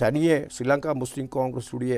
தனியே ஸ்ரீலங்கா முஸ்லீம் காங்கிரஸுடைய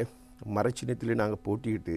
மரச்சின்னத்தில் நாங்கள் போட்டியிட்டு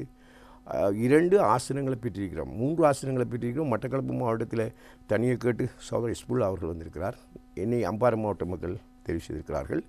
இரண்டு ஆசனங்களை பெற்றிருக்கிறோம். மூன்று ஆசனங்களை பெற்றிருக்கிறோம். மட்டக்களப்பு மாவட்டத்தில் தனியை கேட்டு சௌதர் இஸ்புல் அவர்கள் வந்திருக்கிறார். என்னை அம்பாறை மாவட்ட மக்கள் தெரிவித்திருக்கிறார்கள்.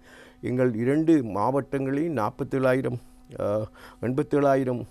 எங்கள் இரண்டு மாவட்டங்களையும் நாற்பத்தேழாயிரம் எண்பத்தேழாயிரம்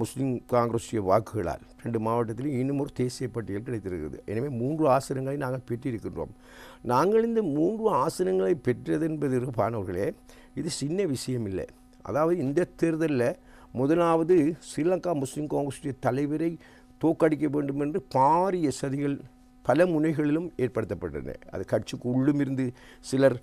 முஸ்லீம் காங்கிரஸிய வாக்குகளால் ரெண்டு மாவட்டத்திலும் இன்னும் ஒரு தேசிய பட்டியல் கிடைத்திருக்கிறது. எனவே மூன்று ஆசனங்களை நாங்கள் பெற்றிருக்கின்றோம். நாங்கள் இந்த மூன்று ஆசனங்களை பெற்றது என்பது இது சின்ன விஷயம் இல்லை அதாவது இந்த தேர்தலில் முதலாவது ஸ்ரீலங்கா முஸ்லீம் காங்கிரஸுடைய தலைவரை தோக்கடிக்க வேண்டும் என்று பாரிய சதிகள் பல முனைகளிலும் ஏற்படுத்தப்பட்டன. அது கட்சிக்கு உள்ளும் இருந்து சிலர்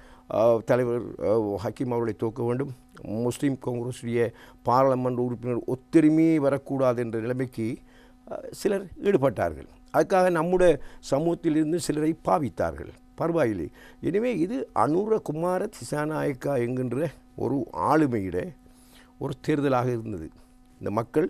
தலைவர் ஹக்கீம் அவர்களை தோக்க வேண்டும். முஸ்லீம் காங்கிரஸுடைய பாராளுமன்ற உறுப்பினர் ஒத்துரிமையே வரக்கூடாது என்ற நிலைமைக்கு சிலர் ஈடுபட்டார்கள். அதுக்காக நம்முடைய சமூகத்திலிருந்து சிலரை பாவித்தார்கள். பரவாயில்லை. எனவே இது அனுர குமார திசாநாயக்கா என்கின்ற ஒரு ஆளுமையிட ஒரு தேர்தலாக இருந்தது. இந்த மக்கள்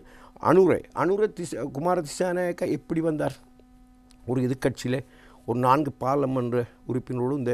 அனுரை அனுர திசா குமார திசாநாயக்கா எப்படி வந்தார்? ஒரு எதிர்கட்சியில் ஒரு நான்கு பாராளுமன்ற உறுப்பினரோடு இந்த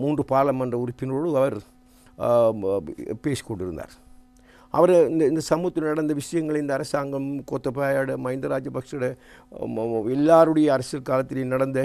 மூன்று பாராளுமன்ற உறுப்பினரோடு அவர் பேசிக்கொண்டிருந்தார். அவர் இந்த இந்த சமூகத்தில் நடந்த விஷயங்களை இந்த அரசாங்கம் கோத்தபாயோட மஹிந்த ராஜபக்சோட எல்லாருடைய அரசியல் காலத்தில் நடந்த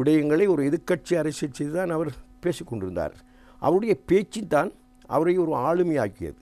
விடயங்களை ஒரு எதிர்க்கட்சி அரசியல் செய்து தான் அவர் பேசிக்கொண்டிருந்தார். அவருடைய பேச்சு தான் அவரை ஒரு ஆளுமையாக்கியது.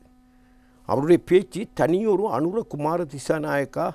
அவருடைய பேச்சு தனியொரு அனுர குமார திசாநாயக்கா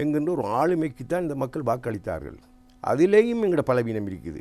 என்கின்ற ஒரு ஆளுமைக்கு தான் இந்த மக்கள் வாக்களித்தார்கள். அதிலேயும் எங்களோட பலவீனம் இருக்குது.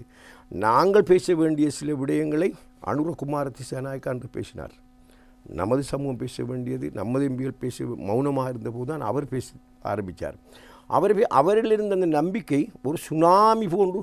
நாங்கள் பேச வேண்டிய சில விடயங்களை அனுர குமார திசாநாயக்கா என்று பேசினார். நமது சமூகம் பேச வேண்டியது நமது எம்பிகள் பேச மௌனமாக இருந்தபோது தான் அவர் பேச ஆரம்பித்தார் அவர் அவரிலிருந்த அவரில் இருந்த அந்த நம்பிக்கை ஒரு சுனாமி போன்று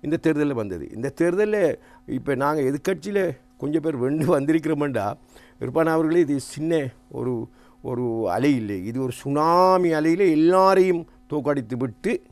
இந்த தேர்தலில் வந்தது. இந்த தேர்தலில் இப்போ நாங்கள் எதிர்க்கட்சியில் கொஞ்சம் பேர் வெண்டு வந்திருக்கிறோமெண்டா இருப்பான அவர்களே இது சின்ன ஒரு ஒரு அலை இல்லை. இது ஒரு சுனாமி அலையில் எல்லாரையும் தோக்கடித்து விட்டு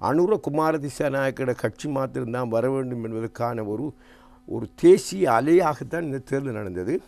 அனுர குமார திசாநாயக்கோட கட்சி மாத்திரம்தான் வர வேண்டும் என்பதற்கான ஒரு ஒரு தேசிய அலையாகத்தான் இந்த தேர்தல் நடந்தது.